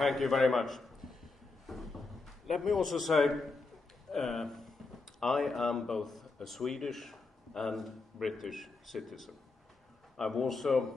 Thank you very much. Let me also say uh, I am both a Swedish and British citizen. I've also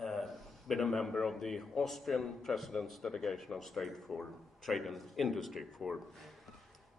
uh, been a member of the Austrian President's Delegation of State for Trade and Industry for,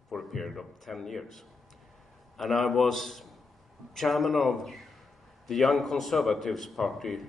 for a period of 10 years. And I was chairman of the Young Conservatives Party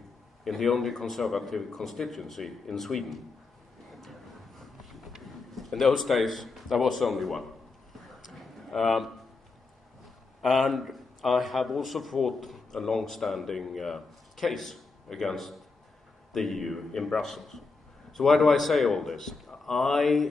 in the only conservative constituency in Sweden. In those days, there was only one. Um, and I have also fought a long standing uh, case against the EU in Brussels. So, why do I say all this? I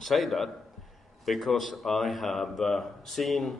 say that because I have uh, seen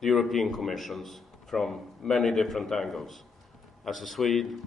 the European Commissions from many different angles. As a Swede,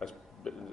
as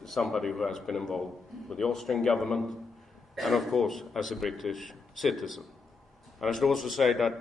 somebody who has been involved with the Austrian government, and of course, as a British citizen. And I should also say that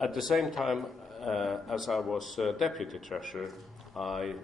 at the same time uh, as I was uh, deputy treasurer, I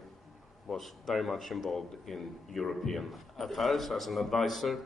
was very much involved in European affairs as an advisor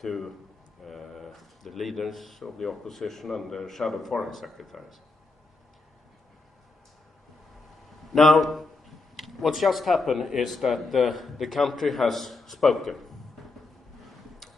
to uh, the leaders of the opposition and the shadow foreign secretaries. Now, what's just happened is that the, the country has spoken,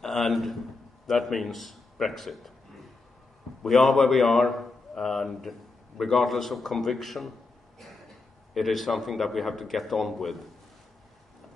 and that means Brexit. We are where we are, and regardless of conviction, it is something that we have to get on with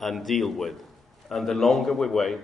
and deal with. And the longer we wait,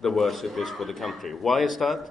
the worse it is for the country. Why is that?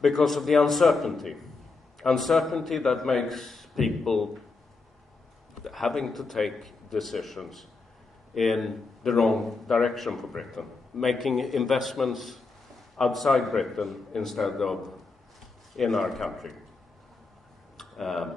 Because of the uncertainty. Uncertainty that makes people having to take decisions in the wrong direction for Britain, making investments outside Britain instead of in our country. Um,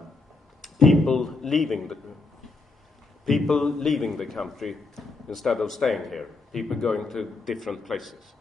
people leaving the people leaving the country instead of staying here, people going to different places.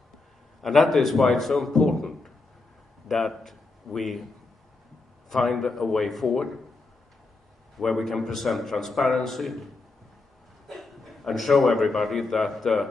And that is why it's so important that we find a way forward where we can present transparency and show everybody that uh,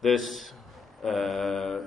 this uh, uh,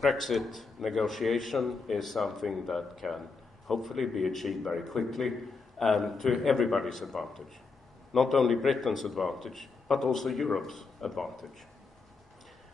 Brexit negotiation is something that can hopefully be achieved very quickly and to everybody's advantage. Not only Britain's advantage, but also Europe's advantage.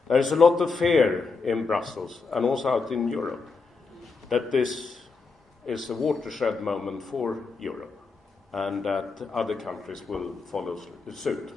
There is a lot of fear in Brussels and also out in Europe that this is a watershed moment for Europe and that other countries will follow suit.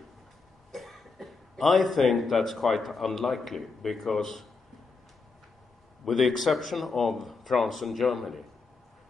I think that's quite unlikely because, with the exception of France and Germany,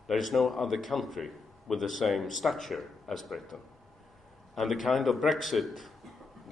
there is no other country with the same stature as Britain. And the kind of Brexit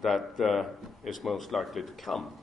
that uh, is most likely to come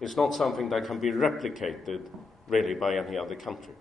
is not something that can be replicated really by any other country.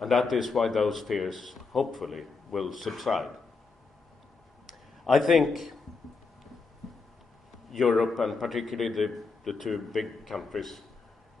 And that is why those fears, hopefully, will subside. I think Europe, and particularly the, the two big countries,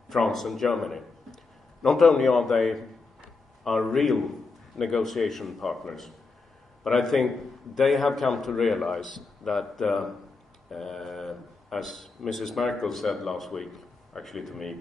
France and Germany, not only are they our real negotiation partners, but I think they have come to realize that, uh, uh, as Mrs. Merkel said last week, actually to me,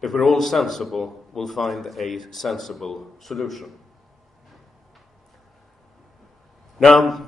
if we're all sensible, we'll find a sensible solution. Now,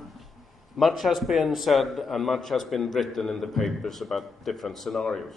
much has been said and much has been written in the papers about different scenarios.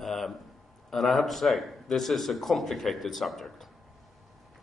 Um, and I have to say, this is a complicated subject.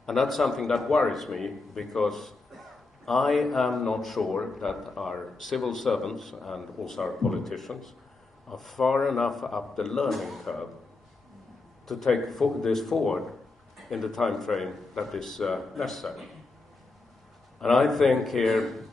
And that's something that worries me because I am not sure that our civil servants and also our politicians are far enough up the learning curve to take fo- this forward in the time frame that is uh, necessary. And I think here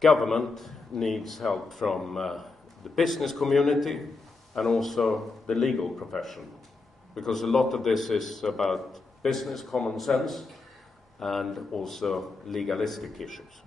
government needs help from uh, the business community and also the legal profession, because a lot of this is about business common sense and also legalistic issues.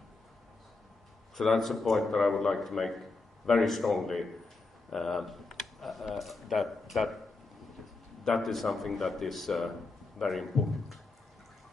So that's a point that I would like to make very strongly. Uh, uh, that that that is something that is uh, very important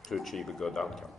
to achieve a good outcome.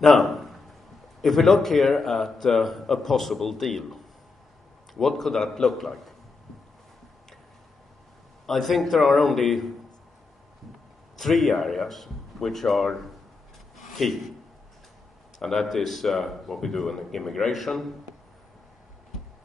Now, If we look here at uh, a possible deal, what could that look like? I think there are only three areas which are key, and that is uh, what we do in immigration,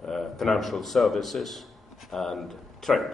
uh, financial services, and trade.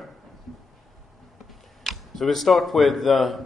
So we start with uh,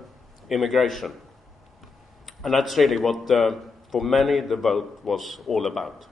immigration, and that's really what, uh, for many, the vote was all about.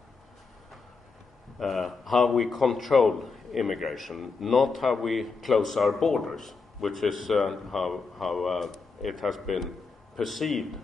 Uh, how we control immigration, not how we close our borders, which is uh, how, how uh, it has been perceived,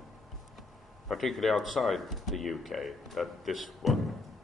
particularly outside the UK, that this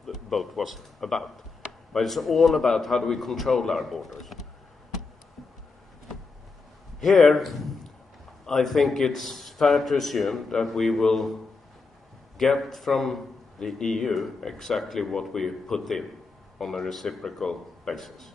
the vote was about. But it's all about how do we control our borders. Here, I think it's fair to assume that we will get from the EU exactly what we put in on a reciprocal basis.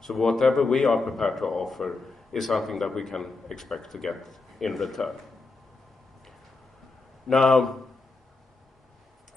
So, whatever we are prepared to offer is something that we can expect to get in return. Now,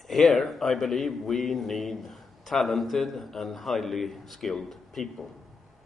here I believe we need talented and highly skilled people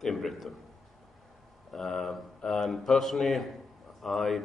in Britain. Uh, and personally, I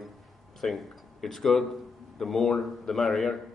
think it's good. The more, the merrier.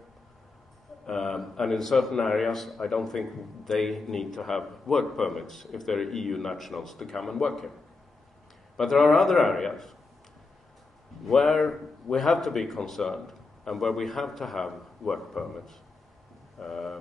Um, and in certain areas, I don't think they need to have work permits if they're EU nationals to come and work here. But there are other areas where we have to be concerned and where we have to have work permits, uh,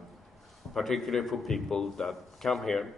particularly for people that come here,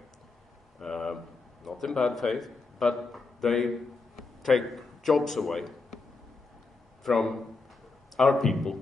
uh, not in bad faith, but they take jobs away from our people,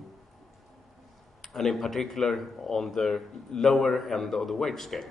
and in particular on the lower end of the wage scale.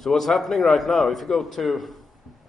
So, what's happening right now, if you go to,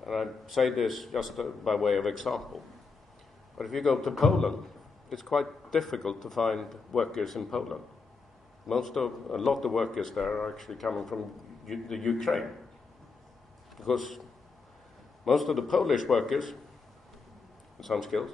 and I say this just by way of example, but if you go to Poland, it's quite difficult to find workers in Poland. Most of, a lot of workers there are actually coming from U- the Ukraine. Because most of the Polish workers, some skills,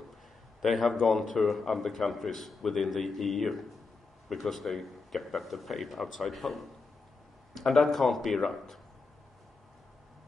they have gone to other countries within the EU because they get better paid outside Poland. And that can't be right.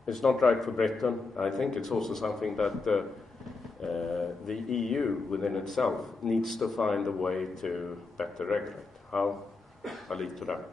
It's not right for Britain. I think it's also something that uh, uh, the EU within itself needs to find a way to better regulate. How? I'll leave to that.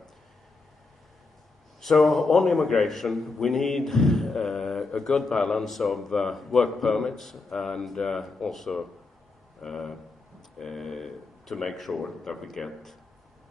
So, on immigration, we need uh, a good balance of uh, work permits and uh, also to make sure that we get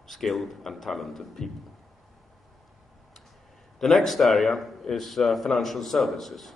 skilled and talented people. The next area is uh, financial services.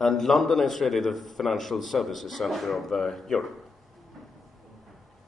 And London is really the financial services center of Europe.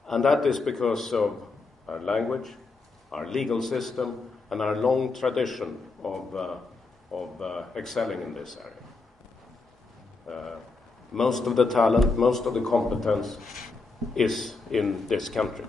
And that is because of our language, our legal system, and our long tradition of, uh, of uh, excelling in this area. Uh, most of the talent, most of the competence is in this country.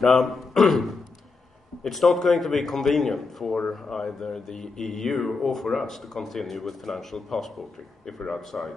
Now, it's not going to be convenient for either the EU or for us to continue with financial passporting if we're outside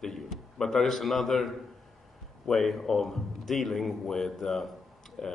the EU. But there is another way of dealing with uh, uh,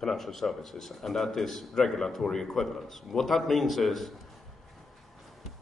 financial services, and that is regulatory equivalence. What that means is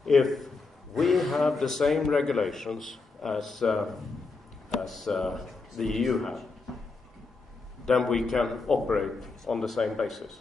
if we have the same regulations as, uh, as uh, the EU has, then we can operate on the same basis.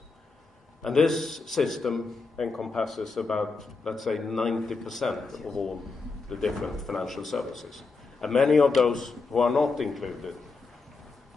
And this system encompasses about, let's say, 90% of all the different financial services. And many of those who are not included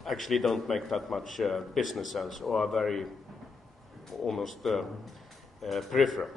actually don't make that much uh, business sense or are very almost uh, uh, peripheral.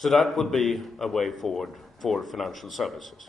So that would be a way forward for financial services.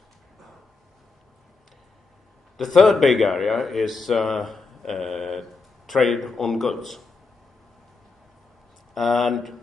The third big area is uh, uh, trade on goods. And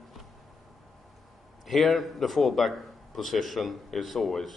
here the fallback position is always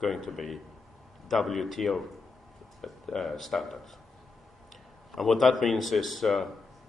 going to be WTO uh, standards. And what that means is uh,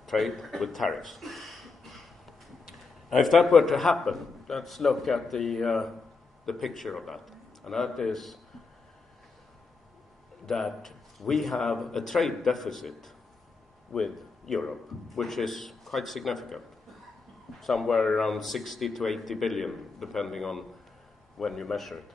trade with tariffs. Now, if that were to happen, let's look at the, uh, the picture of that. And that is that we have a trade deficit with Europe, which is quite significant, somewhere around 60 to 80 billion, depending on when you measure it.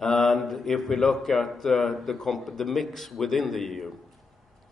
And if we look at uh, the, comp- the mix within the EU,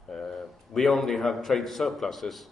uh, we only have trade surpluses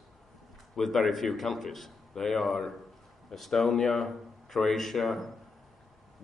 with very few countries. They are Estonia, Croatia,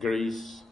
Greece,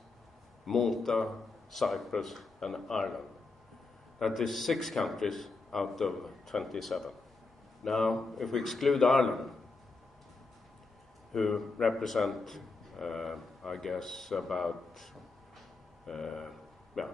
Malta, Cyprus, and Ireland. That is six countries out of 27. Now, if we exclude Ireland, who represent, uh, I guess, about, uh, yeah,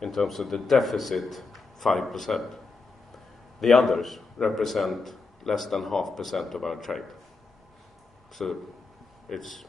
in terms of the deficit, 5%. The others represent less than half percent of our trade. So it's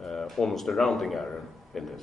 uh, almost a rounding error in this.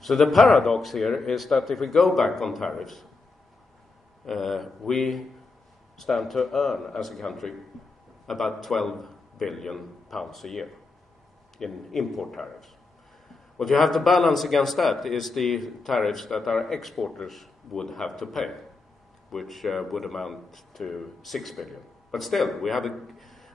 So the paradox here is that if we go back on tariffs, uh, we stand to earn as a country about 12 billion pounds a year in import tariffs. What you have to balance against that is the tariffs that our exporters would have to pay, which uh, would amount to 6 billion. But still, we have a,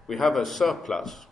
we have a surplus,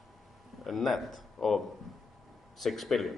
a net of 6 billion,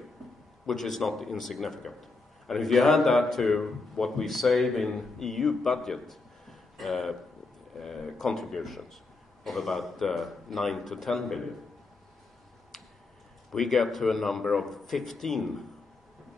which is not insignificant. And if you add that to what we save in EU budget uh, uh, contributions of about uh, 9 to 10 billion, we get to a number of 15,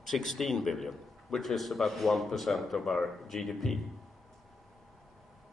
16 billion, which is about 1% of our GDP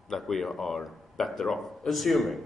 that we are better off, assuming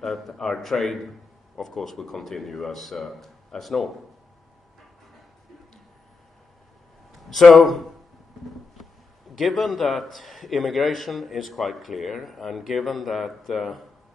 that our trade, of course, will continue as, uh, as normal. So, given that immigration is quite clear, and given that uh,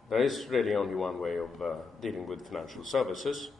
there is really only one way of uh, dealing with financial services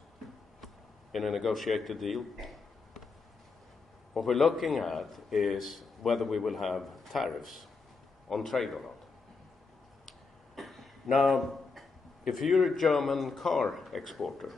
in a negotiated deal, what we're looking at is whether we will have tariffs on trade or not. Now, if you're a German car exporter,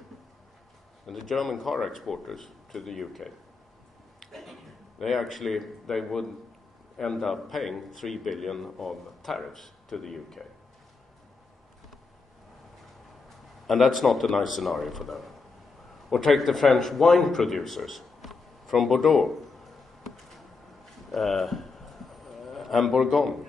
and the German car exporters to the UK, they actually they would end up paying three billion of tariffs to the UK. And that's not a nice scenario for them. Or take the French wine producers from Bordeaux uh, and Bourgogne.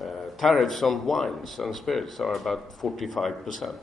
Uh, tariffs on wines and spirits are about 45%.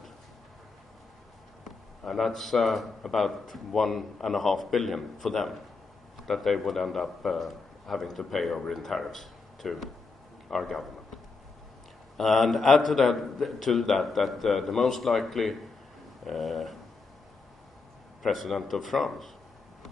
And that's uh, about one and a half billion for them that they would end up uh, having to pay over in tariffs to our government. And add to that, to that, that uh, the most likely uh, president of France,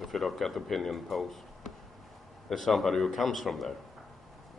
if you look at opinion polls, is somebody who comes from there,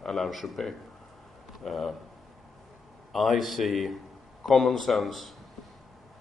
Alain Juppé. Uh, I see common sense,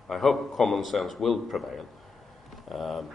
I hope common sense will prevail, um,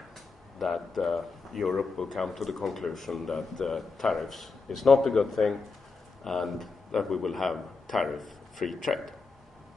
that uh, Europe will come to the conclusion that uh, tariffs is not a good thing and that we will have tariff free trade.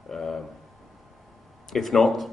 Uh, if not,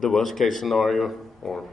the worst case scenario, or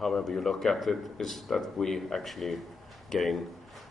however you look at it, is that we actually gain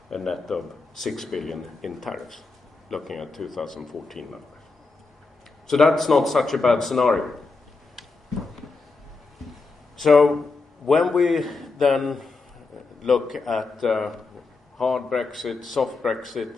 a net of 6 billion in tariffs, looking at 2014 numbers. So that's not such a bad scenario. So when we then look at uh, hard Brexit, soft Brexit,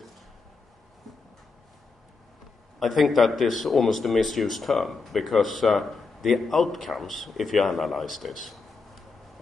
I think that is almost a misused term because uh, the outcomes, if you analyze this,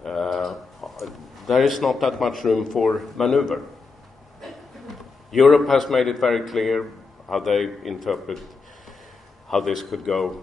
uh, there is not that much room for maneuver. Europe has made it very clear how they interpret how this could go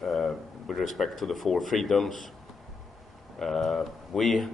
uh, with respect to the four freedoms. Uh, we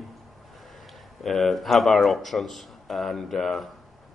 uh, have our options, and uh,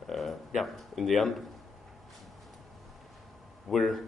uh, yeah, in the end, we're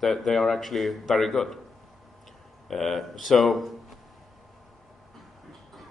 they, they are actually very good. Uh, so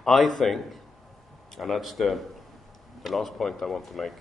I think, and that's the, the last point I want to make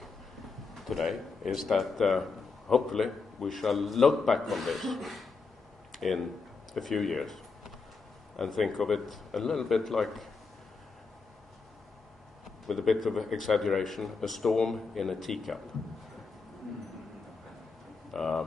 today is that uh, hopefully we shall look back on this in a few years and think of it a little bit like, with a bit of exaggeration, a storm in a teacup. Uh,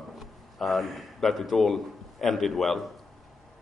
and that it all ended well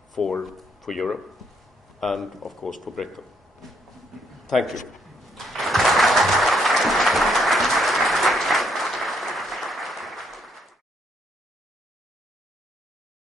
for, for Europe and, of course, for Britain. Thank you.